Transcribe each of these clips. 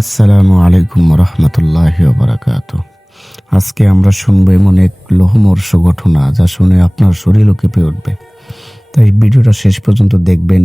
আসসালামু আলাইকুম রহমতুল্লাহ বারাকাত আজকে আমরা শুনব এমন এক লোহমর্ষ ঘটনা যা শুনে আপনার শরীরও কেঁপে উঠবে। তাই ভিডিওটা শেষ পর্যন্ত দেখবেন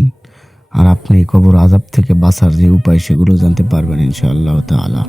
আর আপনি কবর আজাব থেকে বাঁচার যে উপায় সেগুলো জানতে পারবেন ইনশাআল্লাহ তাআলা।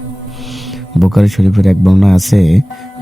বোকারি শরীফের এক বর্ণনা আছে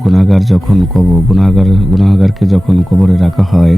গুনাগার যখন কবর গুনাগার গুনাগারকে যখন কবরে রাখা হয়,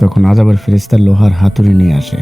তখন আজাবের ফেরেস্তার লোহার হাতুড়ি নিয়ে আসে।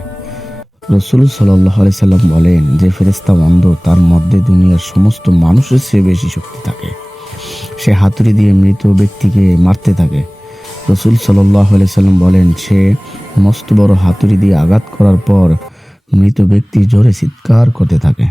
রসুল সাল্লাহ সাল্লাম বলেন, যে ফেরেস্তা অন্ধ তার মধ্যে দুনিয়ার সমস্ত মানুষের চেয়ে বেশি শক্তি থাকে। সে হাতুড়ি দিয়ে মৃত ব্যক্তিকে মারতে থাকে। রসুল সাল্লাহ সাল্লাম বলেন, সে মস্ত বড় হাতুড়ি দিয়ে আঘাত করার পর মৃত ব্যক্তি জোরে চিৎকার করতে থাকে।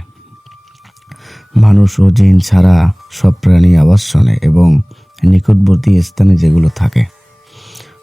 মানুষ ও জিন ছাড়া সব প্রাণী আবাস শোনে এবং নিকটবর্তী স্থানে যেগুলো থাকে।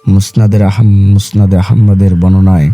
মুসনাদের আহম, মুসনাদে আহম্মদের বর্ণনায়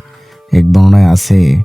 এক বর্ণনায় আছে,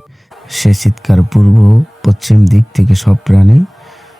সে চিৎকার পূর্ব পশ্চিম দিক থেকে সব প্রাণী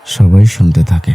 সবাই শুনতে থাকে।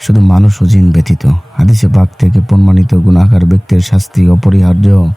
শুধু মানুষ ও জিন ব্যতীত। হাদিসে পাক থেকে প্রমাণিত গুণাকার ব্যক্তির শাস্তি অপরিহার্য।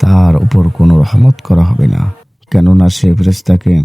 তার উপর কোনো রহমত করা হবে না। কেননা সে ফেরেস্তাকে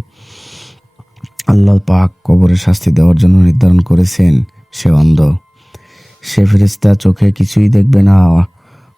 আল্লাহ পাক কবরে শাস্তি দেওয়ার জন্য নির্ধারণ করেছেন। সে অন্ধ। সে ফেরেস্তা চোখে কিছুই দেখবে না।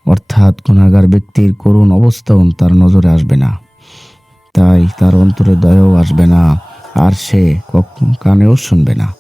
অর্থাৎ গুণাগার ব্যক্তির করুণ অবস্থাও তার নজরে আসবে না। তাই তার অন্তরে দয়াও আসবে না, আর সে কানেও শুনবে না।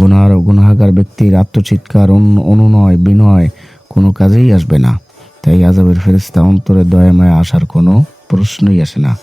গুনার গুনাগার ব্যক্তির আত্মচিৎকার, অন- অনুনয়, বিনয় কোনো কাজেই আসবে না। তাই আজাবের ফেরেস্তা অন্তরে দয়াময় আসার কোনো প্রশ্নই আসে না।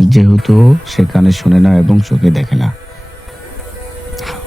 যেহেতু সে কানে শোনে না এবং চোখে দেখে না।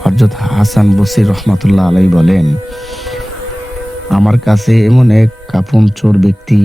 হরজত হাসান বসির রহমাতুল্লাহ আলাই বলেন আমার কাছে এমন এক কাফন চোর ব্যক্তি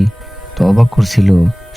তো অবাক করছিল।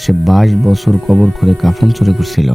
সে বাইশ বছর কবর করে কাফন চোরে করছিল।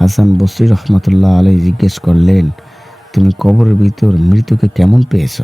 হাসান বসরি রহমতুল্লাহ আলাই জিজ্ঞেস করলেন, তুমি কবরের ভিতর মৃত্যুকে কেমন পেয়েছ?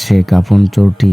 সে কাফন চোরটি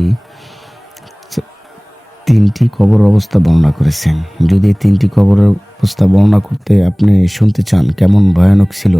তিনটি কবর অবস্থা বর্ণনা করেছেন। যদি তিনটি কবরের অবস্থা বর্ণনা করতে আপনি শুনতে চান কেমন ভয়ানক ছিল,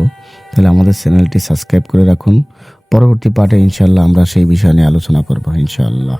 তাহলে আমাদের চ্যানেলটি সাবস্ক্রাইব করে রাখুন। পরবর্তী পাঠে ইনশাল্লাহ আমরা সেই বিষয় নিয়ে আলোচনা করব ইনশাআল্লাহ।